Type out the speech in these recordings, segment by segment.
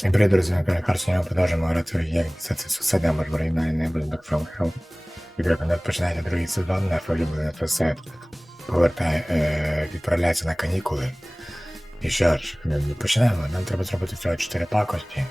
Всім привіт, друзі, на каналі Харсон, ми продовжуємо грати як це сусідня Барбарина і from Hell. І не починаєте другий сезон, наш улюблений фасет повертає, е, відправляється на канікули. І що ж, починаємо. Нам треба зробити всього 4 пакості.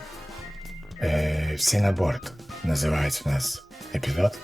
Е, всі на борт називається у нас епізод.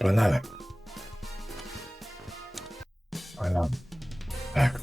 Погнали. Погнали. Так.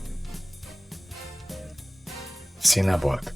Всі на борт.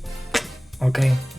Окей. Що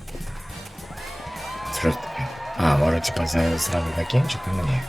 ж таке? А, може типа зараз зразу закінчити? Ну ні.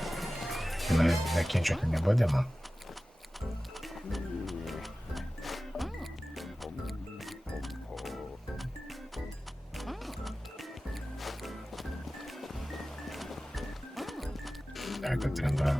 Ми закінчити не будемо. Так, от треба.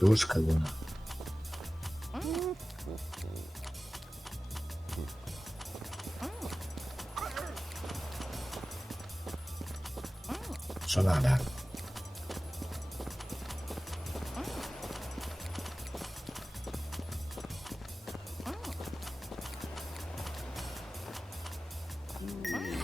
Душка вона. Що надо?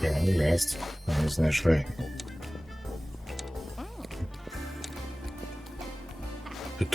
Я не есть. Не знайшли.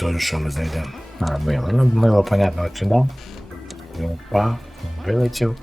Тут тоже що ми знайдемо? А, мило. Ну, мило, понятно, от сюди. Він впав, вилетів.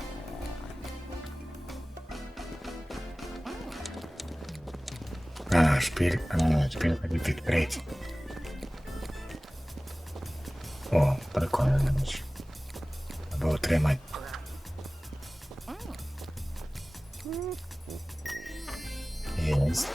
А, шпиль, а, шпиль хотів відкрити. О, прикольно, до речі. Або отримати. Єсть.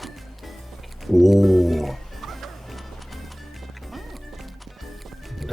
О.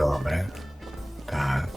Добре. Так.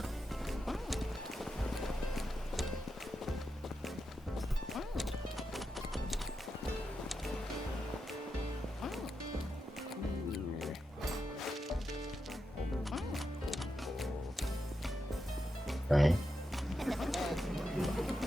Окей.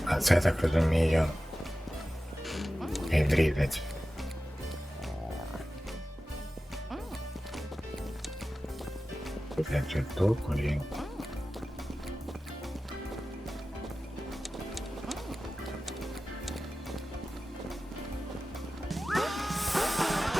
А це я так розумію. Відрізать. Колін.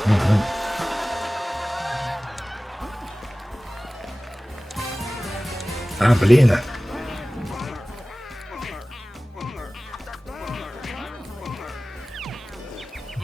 Мгм. А, блін.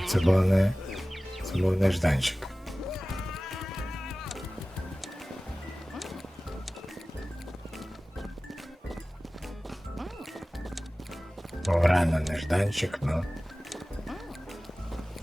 Це було не... Це був нежданчик. рано нежданчик, ну.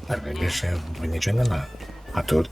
Так, і більше нічого нема. А тут?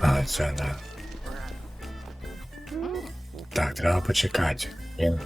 А, це да. Так, треба почекати. Він.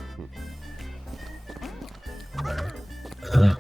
Да.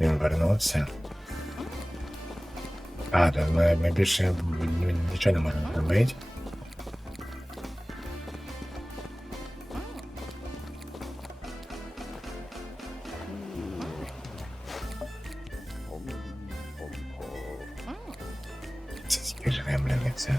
Він вернувся. А, то ми, ми більше нічого не можемо робити. Це скажи, блин, це.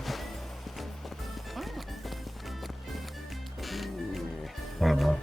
Ага.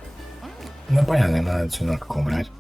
Ну, понятно, надо цю норку брать.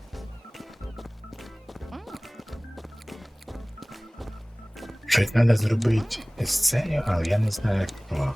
Щось треба зробити з цією, але я не знаю хто.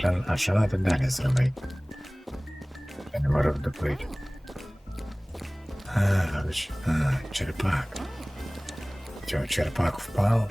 Що, а що треба далі зробити? Я не можу доплити. А, а, черпак. Чо, черпак впав.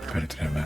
Тепер треба.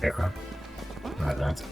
Тихо. Назад.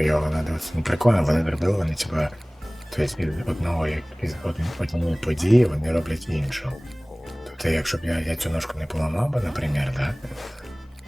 Його надо ну, прикольно, вони зробили, типа. Тобто із одного як- із однієї події вони роблять іншу. Тобто, якщо б я, я цю ножку не поламав би, наприклад, да,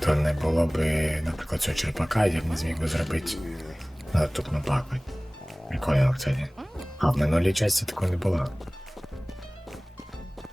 то не було б, наприклад, цього черпака, я б не зміг би зробити наступну паку. Прикольно, кстати. А в минулій часті такого не було.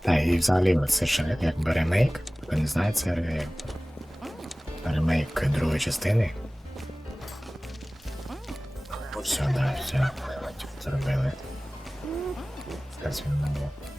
Та і взагалі це ж якби ремейк. Хто не знає, це ремейк другої частини. Все, да, все. Зробили. Зараз він на Так.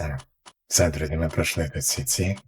Все. Все, друзі, ми пройшли всі ці.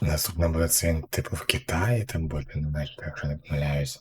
Наступна буде це типу в Китаї, там буде, знаю, якщо не помиляюся.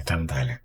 І там далі.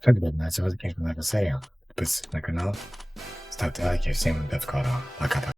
Все, на цьому закінчимо нашу серію. Підписуйтесь на канал, ставте лайки, всім до скорого. Пока-пока.